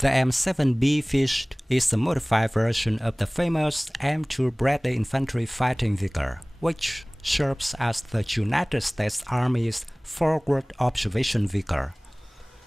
The M7 BFIST is a modified version of the famous M2 Bradley infantry fighting vehicle, which serves as the United States Army's forward observation vehicle.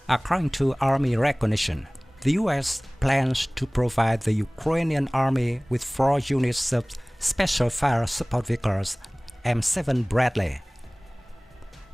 According to Army recognition, the U.S. plans to provide the Ukrainian Army with four units of Special Fire Support Vehicles M7 Bradley.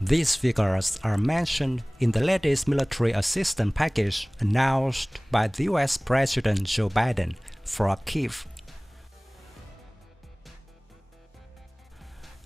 These figures are mentioned in the latest military assistance package announced by the US President Joe Biden for Kiev.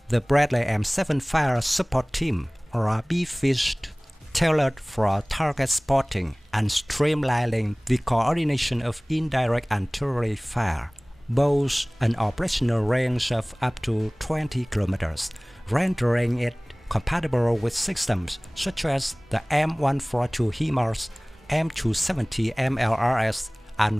The Bradley M7 Fire Support Team, or BFIST, tailored for target spotting and streamlining the coordination of indirect artillery fire, boasts an operational range of up to 20 kilometers, rendering it compatible with systems such as the M142 HIMARS, M270 MLRS, and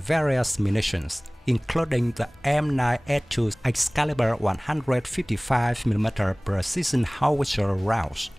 various munitions, including the M982 Excalibur 155mm precision howitzer rounds.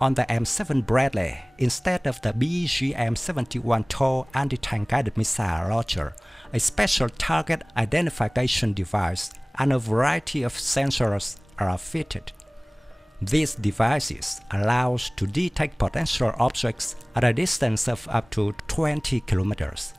On the M7 Bradley, instead of the BGM-71 TOW anti-tank guided missile launcher, a special target identification device and a variety of sensors are fitted. These devices allow us to detect potential objects at a distance of up to 20 kilometers.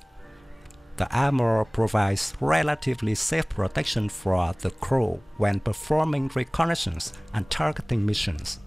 The armor provides relatively safe protection for the crew when performing reconnaissance and targeting missions.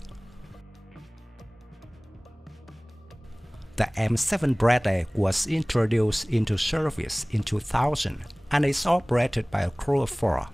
The M7 Bradley was introduced into service in 2000 and is operated by a crew of four.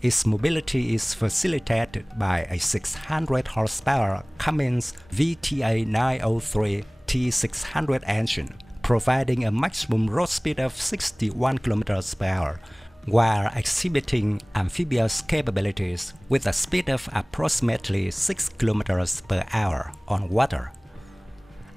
Its mobility is facilitated by a 600 horsepower Cummins VTA 903 T600 engine, providing a maximum road speed of 61 km per hour, while exhibiting amphibious capabilities with a speed of approximately 6 km per hour on water.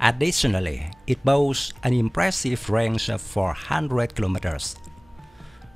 Additionally, it boasts an impressive range of 400 kilometers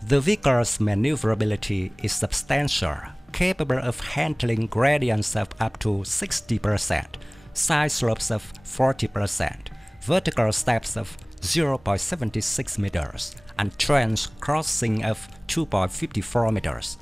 the vehicle's maneuverability is substantial, capable of handling gradients of up to 60%, side slopes of 40%, vertical steps of 0.76 meters, and trench crossing of 2.54 meters.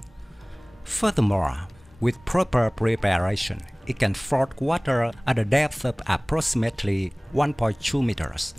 Furthermore, with proper preparation, it can ford water at a depth of approximately 1.2 meters.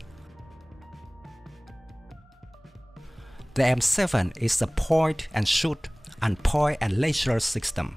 The M7 is a point and shoot and point and laser system.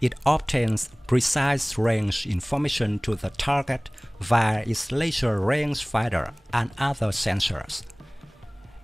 It obtains precise range information to the target via its laser rangefinder and other sensors.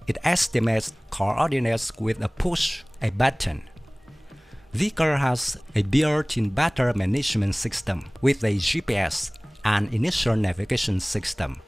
It estimates coordinates with a push a button. Vehicle has a built-in battery management system with a GPS and inertial navigation system.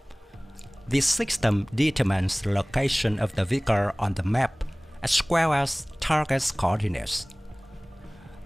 This system determines the location of the vehicle on the map as well as target coordinates.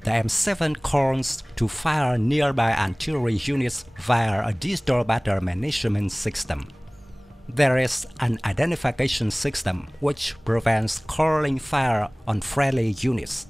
The M7 calls to fire nearby artillery units via a digital battery management system. There is an identification system which prevents calling fire on friendly units.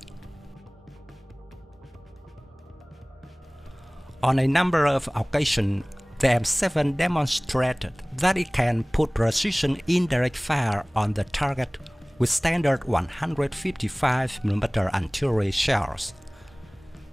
On a number of occasions, the M7 demonstrated that it can put precision indirect fire on the target with standard 155mm artillery shells.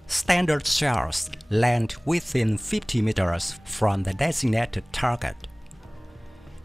Standard shells land within 50 meters from the designated target.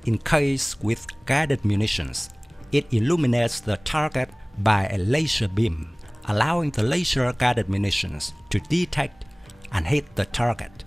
In case with guided munitions, it illuminates the target by a laser beam, allowing the laser-guided munitions to detect and hit the target.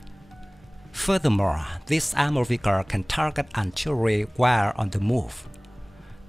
Furthermore, this armor vehicle can target artillery while on the move.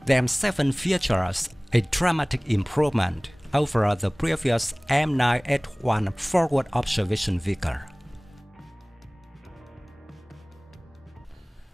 The M7 features a dramatic improvement over the previous M981 forward observation vehicle.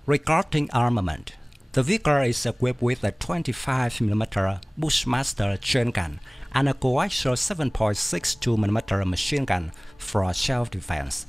Regarding armament, the vehicle is equipped with a 25mm Bushmaster chain gun and a coaxial 7.62mm machine gun for self-defense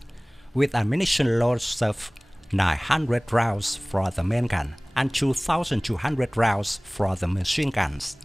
with ammunition loads of 900 rounds for the main gun and 2,200 rounds for the machine guns.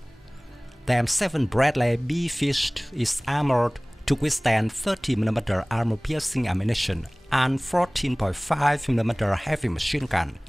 The M7 Bradley B-Fist is armored to withstand 30mm armor-piercing ammunition and 14.5mm heavy machine gun.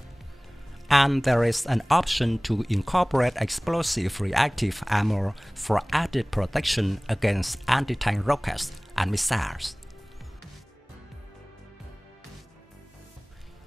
And there is an option to incorporate explosive reactive armor for added protection against anti-tank rockets and missiles.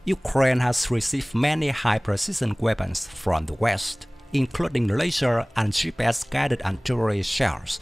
Ukraine has received many high-precision weapons from the West, including laser and GPS-guided artillery shells.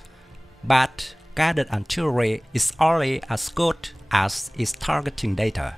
But guided artillery is only as good as its targeting data.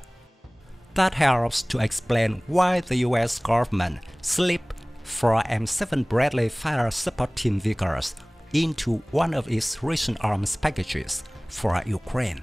That helps to explain why the US government slipped four M7 Bradley fire support team vehicles into one of its recent arms packages for Ukraine.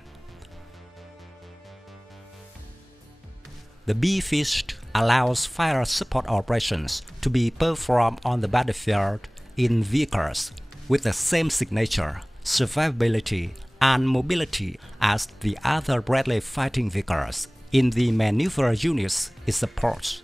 The B-Fist allows fire support operations to be performed on the battlefield in vehicles with the same signature, survivability, and mobility as the other Bradley fighting vehicles in the maneuver units it supports.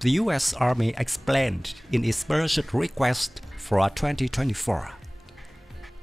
The US Army explained in its budget request for 2024.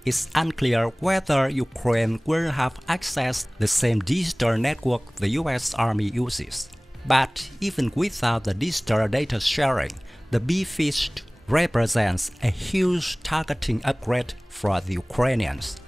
It's unclear whether Ukraine will have access the same digital network the US Army uses. But even without the digital data sharing, the B-Fist represents a huge targeting upgrade for the Ukrainians.